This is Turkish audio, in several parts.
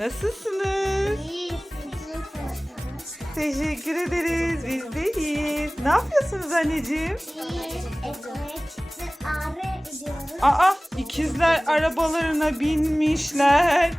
Nasılsınız? İyi, siz nasılsınız? Teşekkür ederiz. Biz de iyiyiz. Ne yapıyorsunuz anneciğim? İyi, ekmeğe çıktı, ağrı ediyoruz. Aa ikizler arabalarına binmişler.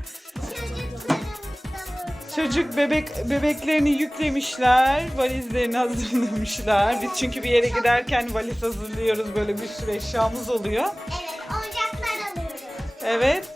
Çocuk bebek bebeklerini yüklemişler. Valizlerini hazırlamışlar. Biz çünkü bir yere giderken valiz hazırlıyoruz. Böyle bir sürü eşyamız oluyor. Evet, oyuncaklar alıyoruz. Evet.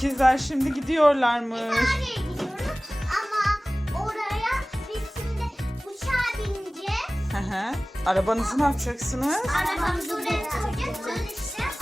İkizler şimdi gidiyorlarmış. Nereye gidiyoruz? Ama oraya biz şimdi uçağa bineceğiz. Hı hı. Arabanızı ne yapacaksınız? Arabamızı oraya koyacağız.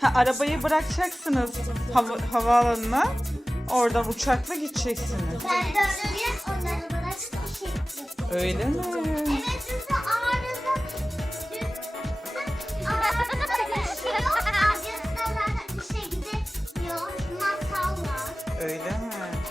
Ha, arabayı bırakacaksınız hava, havaalanına. Oradan uçakla gideceksiniz. Ben döneceğim, onları bırakıp işe gideceğiz. Öyle mi? Öyle mi?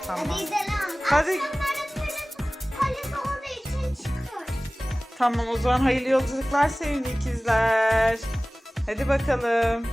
Tamam. Hadi gidelim. Hadi. Akşamları polis, polis olduğu için çıkıyoruz. Tamam o zaman hayırlı yolculuklar sevgili ikizler. Hadi bakalım.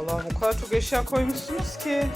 Vallahi bu kadar çok eşya koymuşsunuz ki. Ya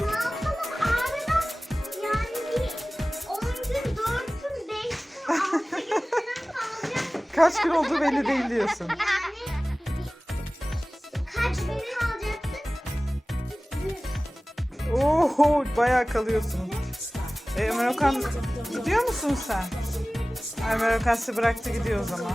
ne yapalım ağrıdan yani bir 10 gün, 4 gün, 5 gün, 6 gün falan kalacak. Kaç gün olduğu belli değil diyorsun. Yani kaç gün kalacaktık? Oo bayağı kalıyorsunuz. E, Amerikan gidiyor musun sen? Amerikan sizi bıraktı gidiyor o zaman.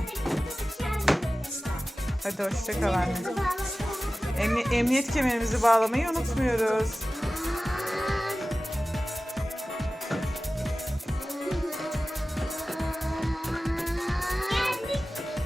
Hadi hoşça kal anne. Emni- emniyet kemerimizi bağlamayı unutmuyoruz. Geldik.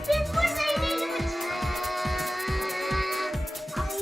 Biz burada inelim. Ay.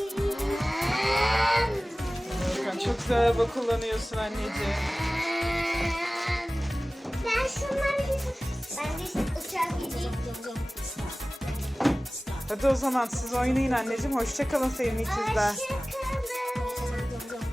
Amerikan çok güzel araba kullanıyorsun anneciğim. Hadi o zaman siz oynayın anneciğim. Hoşça kalın sevgili ikizler. Hoşçakalın.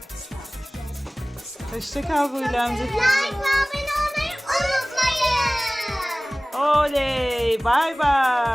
Hoşça kal bu ilemci. Like ve abone olmayı unutmayın. Oley! Bye bye.